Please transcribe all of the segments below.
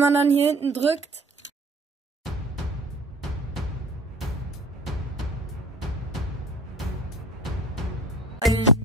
wenn man dann hier hinten drückt,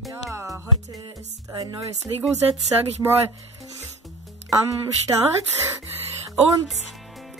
ja, heute ist ein neues Lego-Set, sag ich mal, am Start. Und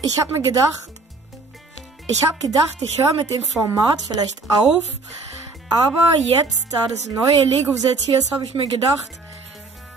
ich habe mir gedacht, ich habe gedacht, ich höre mit dem Format vielleicht auf. Aber jetzt, da das neue Lego-Set hier ist, habe ich mir gedacht,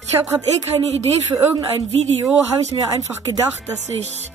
ich habe gerade eh keine Idee für irgendein Video, habe ich mir einfach gedacht, dass ich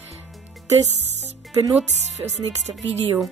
das benutze fürs nächste Video.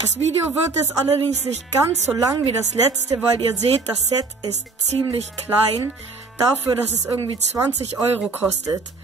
Das Video wird es allerdings nicht ganz so lang wie das letzte, weil ihr seht, das Set ist ziemlich klein. Dafür, dass es irgendwie 20 Euro kostet.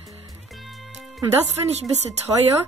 Und das finde ich ein bisschen teuer.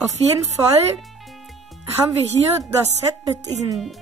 Auf jeden Fall haben wir hier das Set mit diesen...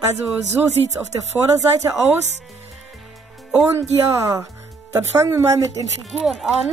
Also so sieht es auf der Vorderseite aus. Und ja, dann fangen wir mal mit den Figuren an.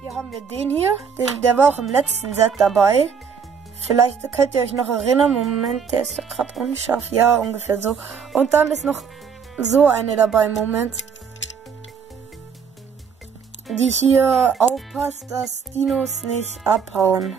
Hier haben wir den hier. Den, der war auch im letzten Set dabei. Vielleicht könnt ihr euch noch erinnern. Moment, der ist gerade unscharf. Ja, ungefähr so. Und dann ist noch so eine dabei. Moment. Die hier aufpasst, dass Dinos nicht abhauen.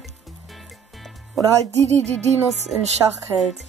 Oder halt die, die die Dinos in Schach hält.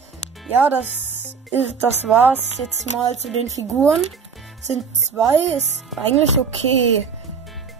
Ja, das ist, das war's jetzt mal zu den Figuren. Sind zwei, ist eigentlich okay.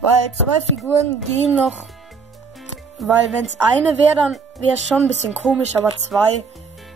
Weil zwei Figuren gehen noch weil wenn es eine wäre, dann wäre es schon ein bisschen komisch, aber zwei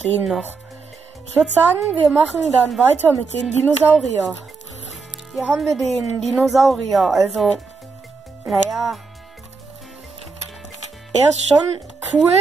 gehen noch. Ich würde sagen, wir machen dann weiter mit den Dinosaurier. Hier haben wir den Dinosaurier, also, naja, er ist schon cool,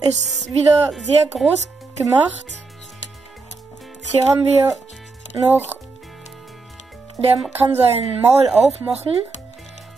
ist wieder sehr groß gemacht. Hier haben wir noch, der kann sein Maul aufmachen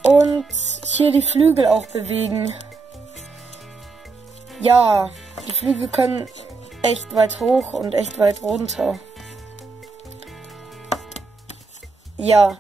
und hier die Flügel auch bewegen. Ja, die Flügel können echt weit hoch und echt weit runter. Ja.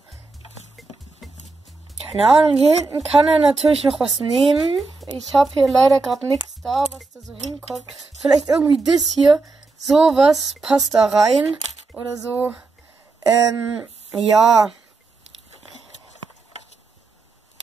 Keine Ahnung, hier hinten kann er natürlich noch was nehmen. Ich habe hier leider gerade nichts da, was da so hinkommt. Vielleicht irgendwie das hier. Sowas passt da rein. Oder so. Ähm, ja.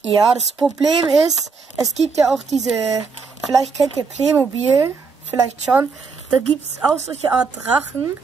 Ja, das Problem ist, es gibt ja auch diese Vielleicht kennt ihr Playmobil, vielleicht schon. Da gibt es auch solche Art Drachen.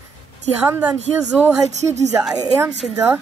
Die haben dann hier so, halt hier diese Ärmchen da.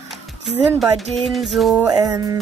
Die sind bei denen so, ähm,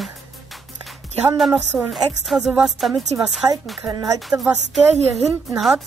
die haben dann noch so ein extra sowas, damit sie was halten können. Halt, was der hier hinten hat,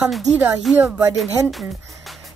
haben die da hier bei den Händen.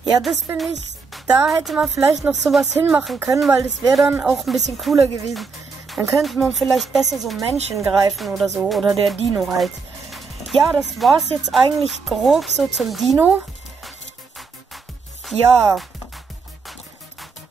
Ja, das finde ich, da hätte man vielleicht noch sowas hinmachen können, weil das wäre dann auch ein bisschen cooler gewesen. Dann könnte man vielleicht besser so Menschen greifen oder so, oder der Dino halt ja, das war's jetzt eigentlich grob so zum Dino. Ja.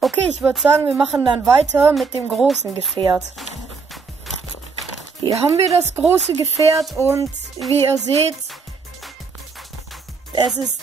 Okay, ich würde sagen, wir machen dann weiter mit dem großen Gefährt. Hier haben wir das große Gefährt und wie ihr seht, es ist,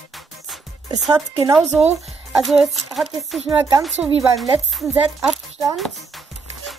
es hat genauso, also es hat jetzt nicht mehr ganz so wie beim letzten Set Abstand.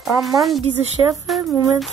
Oh Mann, diese Schärfe, Moment.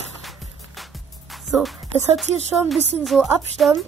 So, es hat hier schon ein bisschen so Abstand.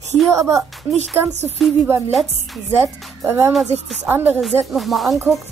Hier aber nicht ganz so viel wie beim letzten Set. Weil wenn man sich das andere Set nochmal anguckt.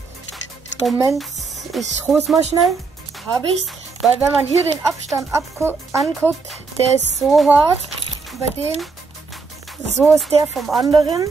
Moment, ich hole es mal schnell. Habe ich's. Weil wenn man hier den Abstand anguckt, der ist so hart. Bei dem, so ist der vom anderen.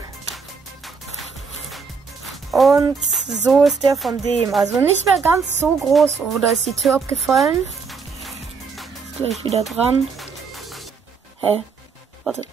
Und so ist der von dem. Also nicht mehr ganz so groß. Oh, da ist die Tür abgefallen gleich wieder dran. Hä? Warte.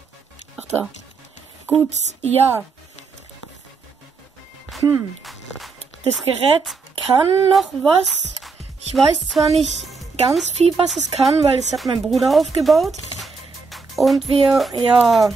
Ach da. Gut, ja. Hm. Das Gerät kann noch was. Ich weiß zwar nicht ganz viel, was es kann, weil es hat mein Bruder aufgebaut. Und wir, ja,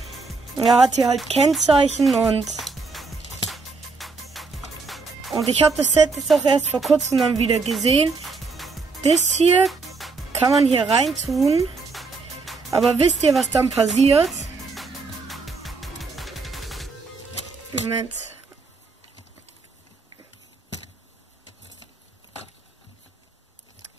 er hat hier halt Kennzeichen und und ich habe das Set jetzt auch erst vor kurzem dann wieder gesehen. Das hier kann man hier rein tun. Aber wisst ihr, was dann passiert? Moment.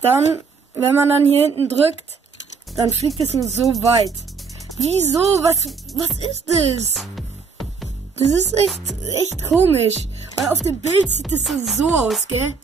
Dann, wenn man dann hier hinten drückt, dann fliegt es nur so weit. Wieso? Was, was ist das? Das ist echt, echt komisch. Weil auf dem Bild sieht es so aus, gell?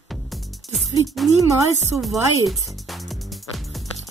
Das fliegt niemals so weit.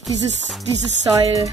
Dieses, dieses Seil.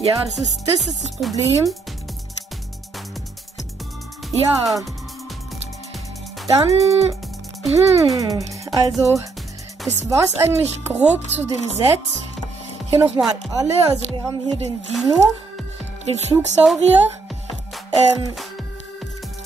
Ja, das ist, das ist das Problem. Ja. Dann, hm, also, das war's eigentlich grob zu dem Set. Hier nochmal alle. Also wir haben hier den Dino, den Flugsaurier. Ähm,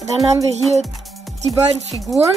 dann haben wir hier die beiden Figuren.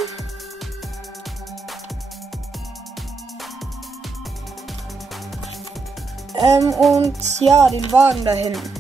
Ähm, und ja, den Wagen da hinten.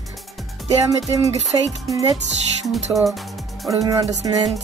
Der mit dem gefakten Netzshooter. Oder wie man das nennt.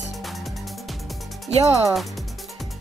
Ja.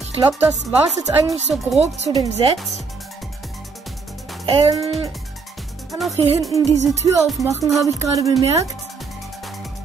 Ich glaube, das war es jetzt eigentlich so grob zu dem Set. Ähm, kann auch hier hinten diese Tür aufmachen, habe ich gerade bemerkt.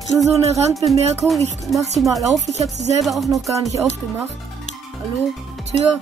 So, so eine Randbemerkung. Ich mach sie mal auf. Ich habe sie selber auch noch gar nicht aufgemacht. Hallo? Tür?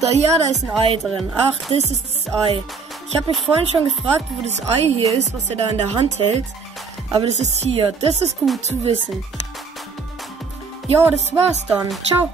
Da, ja, da ist ein Ei drin. Ach, das ist das Ei. Ich habe mich vorhin schon gefragt, wo das Ei hier ist, was er da in der Hand hält. Aber das ist hier. Das ist gut zu wissen. Ja, das war's dann. Ciao.